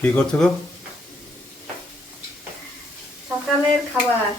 কি করছ গো? সকালের খাবার।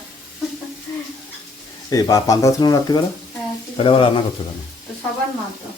এই পা- পান্তা ছিল রাত্রিবেলা? হ্যাঁ, তাহলে আবার রান্না করছ কেন? তো সবার মা তো।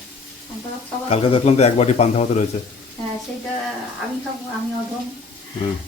কালকে দেখলাম তো এক বাটি পান্তা ভাত রয়েছে। হ্যাঁ সেটা আমি খাব আমি অধম।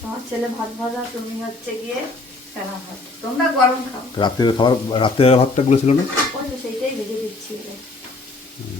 তোমার ছেলে ভাত ভাজা তুমি হচ্ছে গিয়ে তোমরা গরম খাও। রাত্রে খাবার রাত্রের ভাতটা গুলো ছিল না? ওই তো সেইটাই ভেজে দিচ্ছি।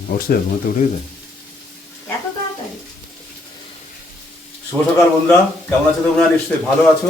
উঠছে ঘুমাতে উঠে গেছে এত তাড়াতাড়ি শুভ সকাল বন্ধুরা। কেমন আছো তোমরা? নিশ্চয়ই ভালো আছো।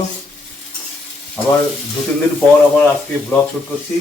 আবার দু, তিন দিন পর আবার আজকে ব্লগ শুট করছি।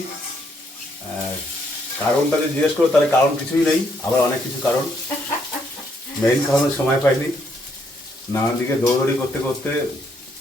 কারণটা যদি জিজ্ঞেস করো, তাহলে কারণ কিছুই নেই। আবার অনেক কিছু কারণ। মেইন কারণে সময় পাইনি। নানান দিকে দৌড়দৌড়ি করতে করতে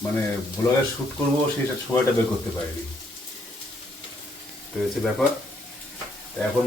মানে ব্লগের শ্যুট করব, সেই সময়টা বের করতে পারিনি। তো হচ্ছে ব্যাপার। এখন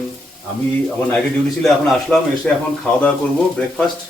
আমি, আমার নাইটে ডিউটি ছিল, এখন আসলাম, এসে এখন খাওয়া দাওয়া করব ব্রেকফাস্ট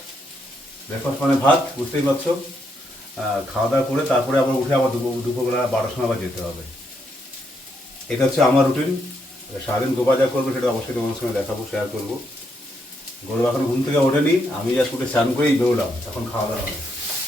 ব্রেকফাস্ট মানে ভাত বুঝতেই পারছ? খাওয়া দাওয়া করে তারপরে আবার উঠে আবার দুপুর দুপুরবেলা বারোটার সময় আবার যেতে হবে। এটা হচ্ছে আমার রুটিন সারাদিন গোপা যা করব সেটা অবশ্যই তোমার সঙ্গে দেখাবো শেয়ার করব। গরু এখন ঘুম থেকে ওঠেনি আমি যা উঠে স্নান করেই বেরোলাম তখন খাওয়া দাওয়া হবে।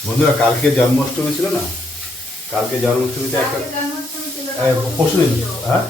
বন্ধুরা কালকে জন্মাষ্টমী ছিল না? কালকে জন্মাষ্টমীতে একটা এই, পরশুদিন হ্যাঁ?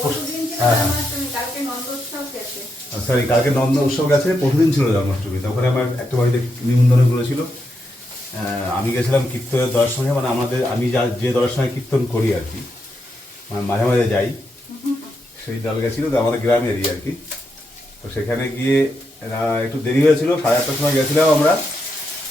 ছিল হ্যাঁ, হ্যাঁ। জন্মাষ্টমী কালকে নন্দোৎসব গেছে সরি কালকে নন্দ উৎসব গেছে, প্রতিদিন ছিল জন্মাষ্টমী তখন আমার একটা বাড়িতে নিমন্ত্রণ করেছিল আমি গেছিলাম কীর্তনের দলের সঙ্গে মানে আমাদের, আমি যা, যে দলের সঙ্গে কীর্তন করি আর কি মানে মাঝে মাঝে যাই, সেই দল গেছিল, তো আমাদের গ্রামেরই আর কি। তো সেখানে গিয়ে একটু দেরি হয়েছিল, সাড়ে আটটার সময় গেছিলাম আমরা,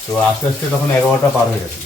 তো আস্তে আস্তে তখন এগারোটা পার হয়ে গেছিল।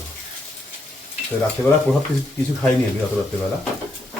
তো রাত্রেবেলা প্রভাব কিছু কিছু খাইনি আমি, অত রাত্রেবেলা।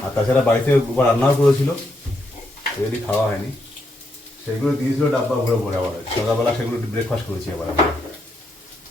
আর তাছাড়া বাড়িতে রান্নাও করেছিল সেগুলি খাওয়া হয়নি। সেগুলো দিয়েছিল ডাব্বা ভরে ভরে আবার সকালবেলা সেগুলো ব্রেকফাস্ট করেছি আবার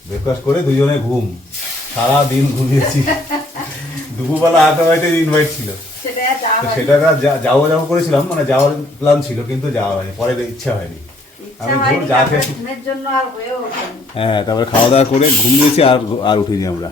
ব্রেকফাস্ট করে দুজনে ঘুম। সারা দিন ঘুমিয়েছি। দুপুরবেলা আটটা বাড়িতে ইনভাইট ছিল। সেটা যাওয়া যাওয়া করেছিলাম মানে যাওয়ার প্ল্যান ছিল কিন্তু যাওয়া হয়নি। পরে ইচ্ছা হয়নি। আমি ঘুম যা খেয়েছি। হ্যাঁ তারপরে খাওয়া দাওয়া করে ঘুমিয়েছি আর আর উঠিনি আমরা।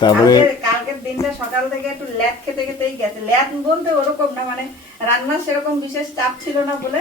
তারপরে কালকের- কালকের দিনটা সকাল থেকে একটু ল্যাদ খেতে খেতেই গেছে। ল্যাদ বলতে ওরকম না মানে রান্নার সেরকম বিশেষ চাপ ছিল না বলে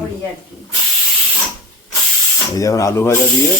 ওই আর কি। এই যেমন আলু ভাজা দিয়ে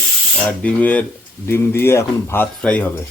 আর ডিমের ডিম দিয়ে এখন ভাত ফ্রাই হবে।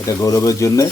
এটা গৌরবের জন্যে।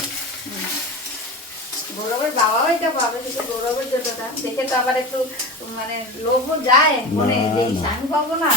গৌরবের বাবাও এটা পাবে কিন্তু গৌরবের জন্য না। দেখে তো আবার একটু মানে লোভও যায় মনে যে আমি পাবো না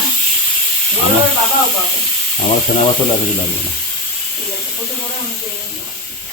গৌরবের বাবাও পাবে। আমার সেনা বাসন লাগে লাগবে না।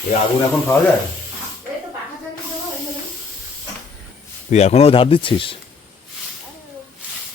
এই আগুন এখন খাওয়া যায়। তুই এখনও ঝাড় দিচ্ছিস?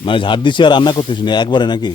মানে ঝাড় দিচ্ছি আর রান্না করতেছিস না, একবারে নাকি?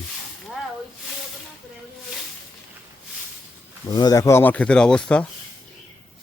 বন্ধুরা, দেখো আমার ক্ষেতের অবস্থা।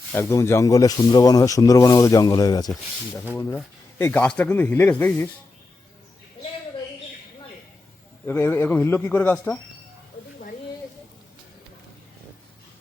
একদম জঙ্গলে, সুন্দরবন হয়ে, সুন্দরবনের মতো জঙ্গল হয়ে গেছে। দেখো বন্ধুরা, এই গাছটা কিন্তু হিলে গেছে দেখছিস এরকম হিললো কি করে গাছটা?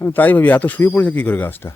আমি তাই ভাবি এত শুয়ে পড়েছে কী করে গাছটা?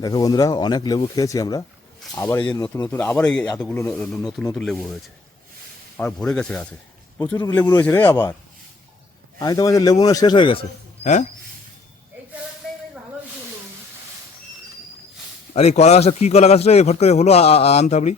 দেখো বন্ধুরা অনেক লেবু খেয়েছি আমরা। আবার এই যে নতুন নতুন আবার এই এতগুলো নতুন নতুন লেবু হয়েছে। আর ভরে গেছে গাছে। প্রচুর লেবু রয়েছে রে আবার। আমি তো বলছি লেবু শেষ হয়ে গেছে। হ্যাঁ? আরে এই কলা গাছটা কী কলা গাছটা রে? ফট করে হলো আ- আ- আমতাবড়ি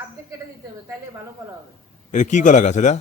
আর্ধেক কেটে দিতে হবে তাহলে ভালো করা হবে। এটা কী কলা গাছ এটা?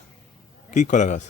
কী কলা গাছ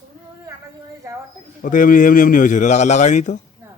তুমি ওই আনাজি মানে যাওয়ারটা কিছু ও তো এমনি এমনি এমনি হয়েছে। লাগা লাগায়নি তো?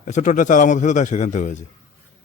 এই ছোট্ট একটা চারা মতো ছিল তাই সেখান থেকে হয়েছে।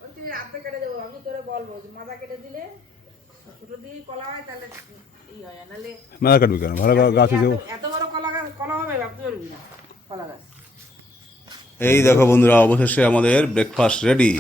ওই তুই আর্ধেক কেটে দেবো আমি তোরে বলব যে মাজা কেটে দিলে ছোটো দিয়ে কলা হয় তাহলে ই হয় আর নাহলে মেলা কাটবি কেন? ভালো গাছ হয়েছে এত- এত বড় কলা গাছ কলা হবে ভাবতে পারবি না কলা গাছ। এই দেখো বন্ধুরা অবশেষে আমাদের ব্রেকফাস্ট রেডি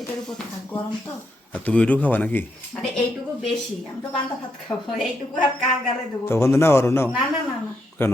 এটার উপর গরম তো। আর তুমি এটুকু খাবা নাকি? মানে এইটুকু বেশি আমি তো ভাত খাব এইটুকু আর কার গালে দেবো? তখন তো নাও আরও নাও। না না না না। কেন?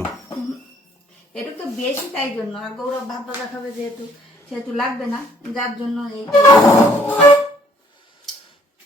এটুকু তো বেশি তাই জন্য। আর গৌরব ভাত ভাজা খাবে যেহেতু সেহেতু লাগবে না। যার জন্য এই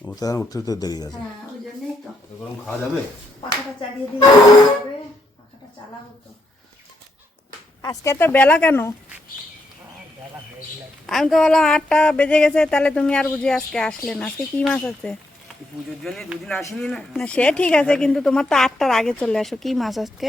ও তো এখন উঠতে উঠতে দেরি আছে। হ্যাঁ ওই জন্যই তো। গরম খাওয়া যাবে? পাখাটা চালিয়ে দিলে হবে। পাখাটা চালাবো তো। আজকে তো বেলা কেন? আমি তো বললাম আটটা বেজে গেছে তাহলে তুমি আর বুঝি আজকে আসলে না। আজকে কি মাছ আছে? পুজোর জন্য দুদিন আসিনি না। না সে ঠিক আছে কিন্তু তোমার তো আটটার আগে চলে আসো। কি মাছ আজকে?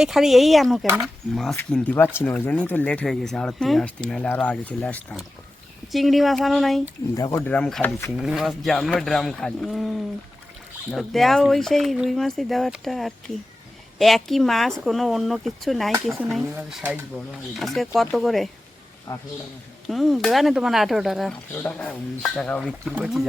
এই খালি এই আনো কেন? মাছ কিনতে পারছি না ওই জন্যই তো লেট হয়ে গেছে আর থেকে আসতে নাহলে আরও আগে চলে আসতাম। চিংড়ি মাছ আনো নাই? দেখো ড্রাম খালি চিংড়ি মাছ জানবে ড্রাম খালি। দেও ওই সেই রুই মাছই দেওয়ারটা আর কি। একই মাছ কোনো অন্য কিছু নাই কিছু নাই। সাইজ বড় আজকে কত করে? হুম দেওয়া নেই তোমার আঠেরো টাকা। আঠেরো টাকা উনিশ টাকাও বিক্রি করছি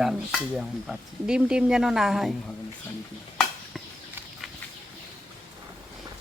এখন পাচ্ছি। ডিম টিম যেন না হয়। না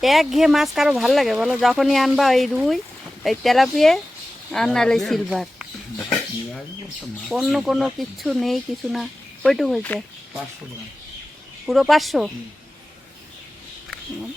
এক ঘেয়ে মাছ কারও ভালো লাগে বলো যখনই আনবা ওই রুই এই তেলাপিয়ে আর নাহলে সিলভার। অন্য কোনো কিচ্ছু নেই কিছু না। কইটুক হয়েছে? পুরো পাঁচশো?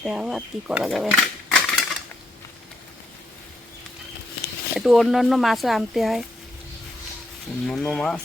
দেওয়া আর কি করা যাবে। একটু অন্য অন্য মাছও আনতে হয়। অন্য মাছ?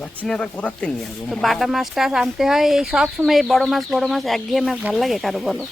পাচ্ছি না তা কোথার থেকে নিয়ে আসব? বাটা মাছ টাছ আনতে হয়। এই সব সময় এই বড় মাছ বড় মাছ এক ঘেয়ে মাছ ভালো লাগে কারও বলো।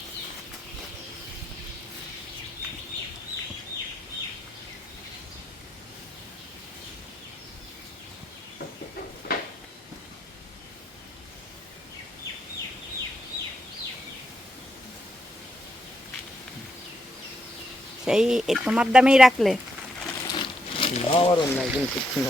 সেই তোমার দামেই রাখলে।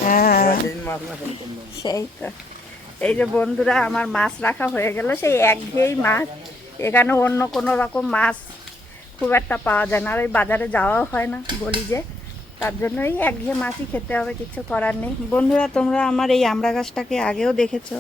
হ্যাঁ। সেই তো। এই যে বন্ধুরা, আমার মাছ রাখা হয়ে গেল। সেই একঘেয়েই মাছ। এখানে অন্য কোনো রকম মাছ খুব একটা পাওয়া যায় না। আর ওই বাজারে যাওয়াও হয় না বলি যে। তার জন্য এই একঘেয়ে মাছই খেতে হবে, কিছু করার নেই। বন্ধুরা, তোমরা আমার এই আমড়া গাছটাকে আগেও দেখেছ।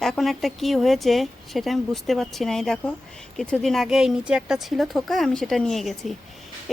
এখন একটা কি হয়েছে সেটা আমি বুঝতে পারছি না। এই দেখো, কিছুদিন আগে এই নিচে একটা ছিল থোকা, আমি সেটা নিয়ে গেছি।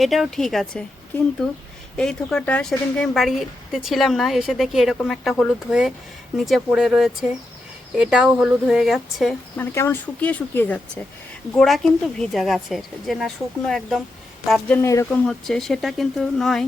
এটাও ঠিক আছে। কিন্তু এই থোকাটা সেদিনকে আমি বাড়িতে ছিলাম না, এসে দেখি এরকম একটা হলুদ হয়ে নিচে পড়ে রয়েছে। এটাও হলুদ হয়ে যাচ্ছে মানে কেমন শুকিয়ে শুকিয়ে যাচ্ছে। গোড়া কিন্তু ভিজা গাছের, যে না শুকনো একদম, তার জন্য এরকম হচ্ছে, সেটা কিন্তু নয়।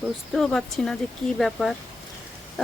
বুঝতেও পারছি না যে কি ব্যাপার।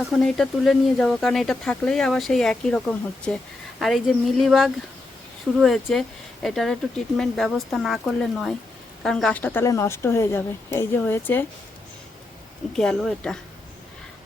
এখন এটা তুলে নিয়ে যাব, কারণ এটা থাকলেই আবার সেই একই রকম হচ্ছে। আর এই যে মিলিবাগ শুরু হয়েছে, এটার একটু ট্রিটমেন্ট ব্যবস্থা না করলে নয়। কারণ গাছটা তাহলে নষ্ট হয়ে যাবে। এই যে হয়েছে গেল এটা।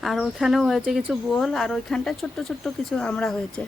আর ওইখানেও হয়েছে কিছু বোল আর ওইখানটায় ছোট্ট ছোট্ট কিছু আমরা হয়েছে।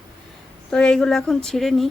তো এইগুলো এখন ছিঁড়ে নিই।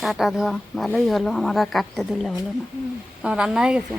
কাটা ধোয়া ভালোই হলো। আমার আর কাটতে দিলে হলো না। তোমার রান্না হয়ে গেছে?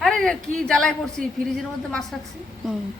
আরে রে, কি জ্বালায় পড়ছি ফ্রিজের মধ্যে মাছ রাখছি। হুম।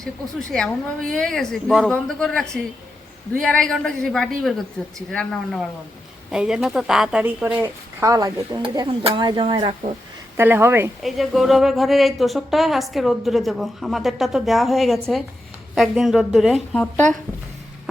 সে কচু সে এমন ভাবে ইয়ে হয়ে গেছে বন্ধ করে রাখছি। দুই আড়াই ঘণ্টা সে বাটি বের করতে হচ্ছে রান্না বান্না বার বন্ধ এই জন্য তো তাড়াতাড়ি করে খাওয়া লাগবে তুমি যদি এখন জমায় জমায় রাখো তাহলে হবে। এই যে গৌরবের ঘরের এই তোষকটা আজকে রোদ্দুরে দেবো। আমাদেরটা তো দেওয়া হয়ে গেছে একদিন রোদ্দুরে। ওরটা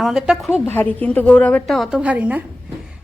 আমাদেরটা খুব ভারী কিন্তু গৌরবেরটা অত ভারী না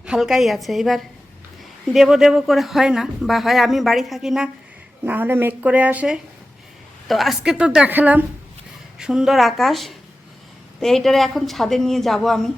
হালকাই আছে। এবার দেব দেব করে হয় না বা হয় আমি বাড়ি থাকি না না হলে মেঘ করে আসে। তো আজকে তো দেখালাম সুন্দর আকাশ। তো এইটারে এখন ছাদে নিয়ে যাব আমি।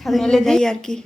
ছাদে মেলে যাই আর কি।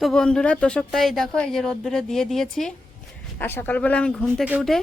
তো বন্ধুরা তোষকটা এই দেখো, এই যে রোদ্দুরে দিয়ে দিয়েছি। আর সকালবেলা আমি ঘুম থেকে উঠে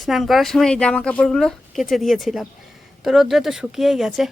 স্নান করার সময় এই জামা কাপড়গুলো কেচে দিয়েছিলাম। তো রোদ্রে তো শুকিয়েই গেছে।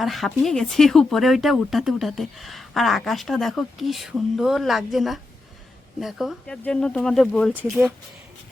আর হাঁপিয়ে গেছি উপরে ওইটা উঠাতে উঠাতে। আর আকাশটা দেখো কি সুন্দর লাগছে না। দেখো এর জন্য তোমাদের বলছি যে,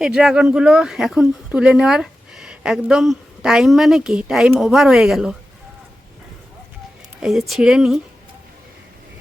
এই ড্রাগনগুলো এখন তুলে নেওয়ার একদম টাইম মানে কি? টাইম ওভার হয়ে গেল। এই যে ছিঁড়ে নিই।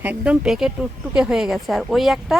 একদম পেকে টুকটুকে হয়ে গেছে। আর ওই একটা,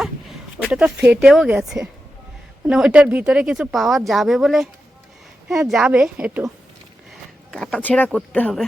ওটা তো ফেটেও গেছে। মানে ওইটার ভিতরে কিছু পাওয়া যাবে বলে হ্যাঁ যাবে একটু। কাটা ছেঁড়া করতে হবে।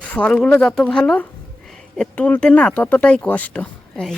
ফলগুলো যত ভালো, এ তুলতে না ততটাই কষ্ট। এই।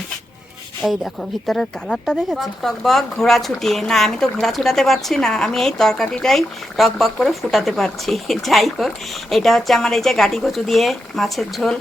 এই দেখো, ভিতরের কালারটা দেখেছ? টকবক ঘোড়া ছুটিয়ে। না, আমি তো ঘোড়া ছুটাতে পারছি না। আমি এই তরকারিটাই টকবক করে ফুটাতে পারছি। যাই হোক, এটা হচ্ছে আমার এই যে গাটি কচু দিয়ে মাছের ঝোল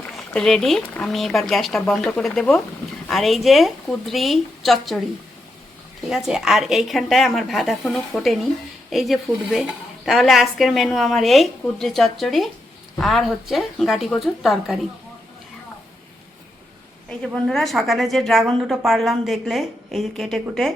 রেডি আমি এবার গ্যাসটা বন্ধ করে দেব। আর এই যে কুদরি চচ্চড়ি, ঠিক আছে? আর এইখানটায় আমার ভাত এখনও ফোটেনি। এই যে ফুটবে। তাহলে আজকের মেনু আমার এই কুদরি চচ্চড়ি আর হচ্ছে গাটি কচুর তরকারি। এই যে বন্ধুরা, সকালে যে ড্রাগন দুটো পারলাম দেখলে, এই যে কেটে কুটে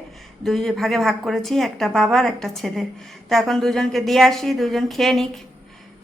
দুই ভাগে ভাগ করেছি, একটা বাবার, একটা ছেলের। তো এখন দুজনকে দিয়ে আসি, দুজন খেয়ে নিক।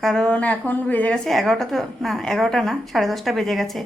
কারণ এখন বেজে গেছে এগারোটা তো, না, এগারোটা না, সাড়ে দশটা বেজে গেছে।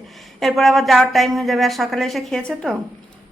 এরপর আবার যাওয়ার টাইম হয়ে যাবে, আর সকালে এসে খেয়েছে তো,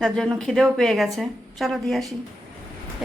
যার জন্য খিদেও পেয়ে গেছে। চলো দিয়ে আসি।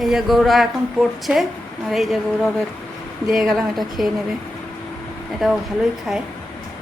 এই যে গৌরব এখন পড়ছে, আর এই যে গৌরবের দিয়ে গেলাম, এটা খেয়ে নেবে। এটাও ভালোই খায়।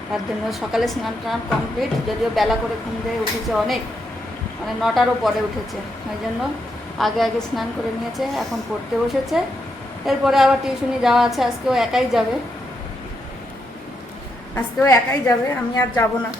তার জন্য সকালে স্নান টান কমপ্লিট যদিও বেলা করে ঘুম থেকে উঠেছে অনেক মানে নটারও পরে উঠেছে, ওই জন্য আগে আগে স্নান করে নিয়েছে, এখন পড়তে বসেছে। এরপরে আবার টিউশনি যাওয়া আছে, আজকেও একাই যাবে। আজকেও একাই যাবে, আমি আর যাব না।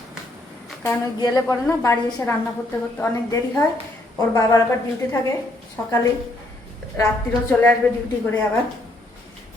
কারণ ওই গেলে পরে না, বাড়ি এসে রান্না করতে করতে অনেক দেরি হয়। ওর বাবার আবার ডিউটি থাকে সকালে রাত্রিরেও চলে আসবে ডিউটি করে আবার।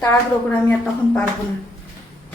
তাড়াহুড়ো করে আমি আর তখন পারব না।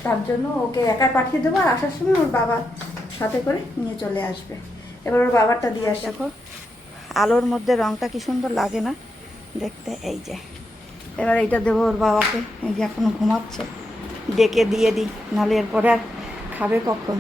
তার জন্য ওকে একা পাঠিয়ে দেবো আর আসার সময় ওর বাবা সাথে করে নিয়ে চলে আসবে। এবার ওর বাবারটা দিয়ে আসে। দেখো, আলোর মধ্যে রংটা কি সুন্দর লাগে না? দেখতে এই যে। এবার এইটা দেবো ওর বাবাকে। এই যে এখনও ঘুমাচ্ছে। ডেকে দিয়ে দিই, নাহলে এরপরে আর খাবে কখন?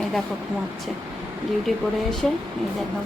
এই দেখো ঘুমাচ্ছে। ডিউটি করে এসে এই একদম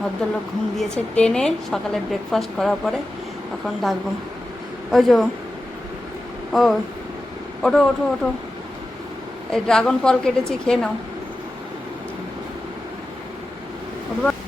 ভদ্রলোক ঘুম দিয়েছে টেনে সকালে ব্রেকফাস্ট করার পরে এখন ডাকবো। ওই যে ও ওঠো ওঠো ওঠো। এই ড্রাগন ফল কেটেছি খেয়ে নাও?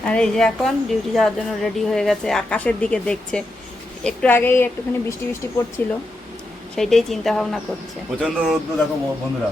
আর এই যে এখন ডিউটি যাওয়ার জন্য রেডি হয়ে গেছে আকাশের দিকে দেখছে। একটু আগেই একটুখানি বৃষ্টি বৃষ্টি পড়ছিল সেইটাই চিন্তা ভাবনা করছে। প্রচণ্ড রৌদ্র দেখো বন্ধুরা।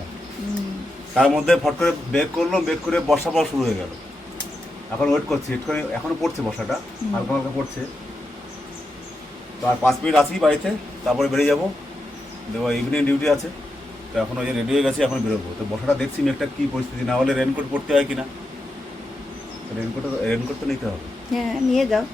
তার মধ্যে ফট করে বেক করল বেক করে বর্ষা পড়া শুরু হয়ে গেল। এখন ওয়েট করছি ওয়েট করে এখনও পড়ছে বর্ষাটা হালকা হালকা পড়ছে। তো আর পাঁচ মিনিট আছি বাড়িতে তারপরে বেরিয়ে যাব। দেবো ইভিনিং ডিউটি আছে। তো এখন ওই যে রেডি হয়ে গেছে এখন বেরোবো। তো বর্ষাটা দেখছি মেঘটা কী পরিস্থিতি না হলে রেনকোট পরতে হয় কিনা। রেনকোট রেনকোট তো নিতে হবে। হ্যাঁ নিয়ে যাও।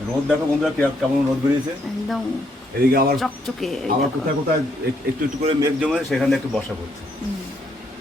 রোদ দেখো বন্ধুরা কে- কেমন রোদ বেরিয়েছে? একদম এদিকে আবার চকচকে আবার। কোথায় কোথায় একটু একটু করে মেঘ জমে সেখানে একটু বর্ষা পড়ছে।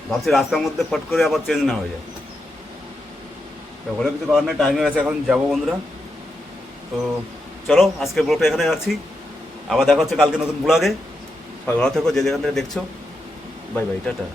ভাবছি রাস্তার মধ্যে ফট করে আবার চেঞ্জ না হয়ে যায়। তো বলে কিছু করার নেই টাইমে গেছে এখন যাব বন্ধুরা। তো চলো আজকে ব্লগটা এখানে রাখছি। আবার দেখা হচ্ছে কালকে নতুন ব্লগে সবাই ভালো থেকো, যে যেখান থেকে দেখছ। Bye bye tata.